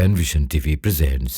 Penvision TV presents.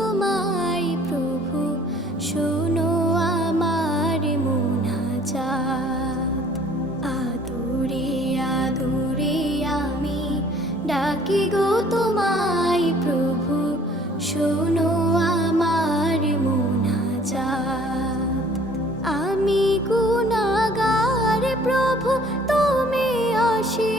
আমি প্রভু শোনো আমার আমি ডাকি গো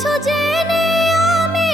জেনে আমি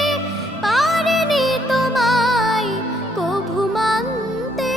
পারিনি তোমায় কভু মানতে।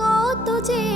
কত যে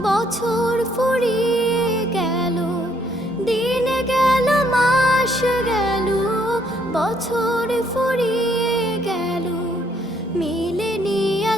বছর ফুরিয়ে গেল দিন গেল মাস গেল বছর ফুরিয়ে গেল মিলে নিয়ে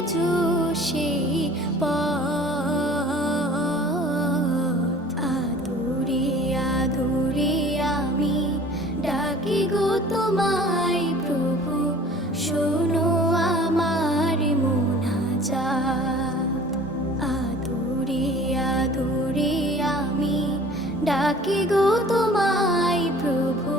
ডাকি গো তোমায় প্রভু।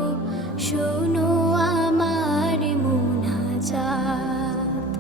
শোনো আমার মোনাজাত।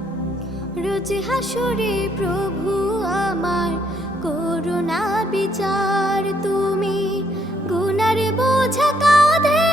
রোজ হাসরে প্রভু আমার করুণা বিচার। তুমি গুনার বোঝা কাঁধে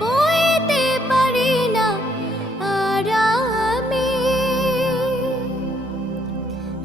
বইতে পারি না আর আমি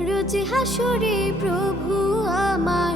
রোজ হাসরে প্রভু আমার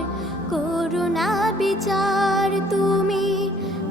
করুণা বিচার তুমি।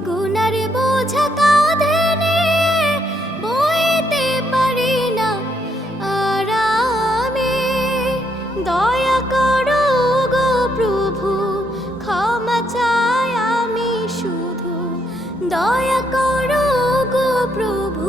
গুনার বোঝা কাঁধে নিয়ে বইতে পারি না আর আমি দয়া করো গো প্রভু, ক্ষমা চাই আমি শুধু। দয়া করো গো প্রভু,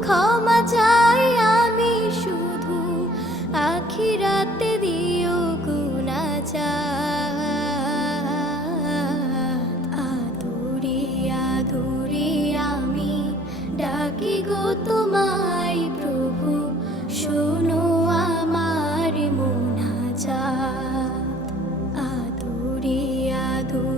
ক্ষমা চাই আমি শুধু। আখিরাতে দিও গো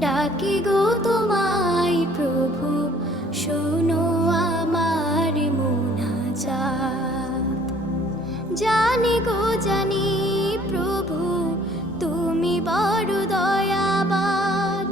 ডাকি গো তোমায় প্রভু, শোনো আমার মোনাজাত জানি গো, জানি প্রভু, তুমি বড় দয়াবান।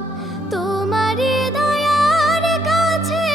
তোমার দয়ার কাছে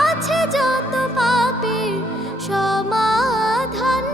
আছে যত পাপের সমাধান।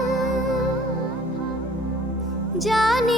জানি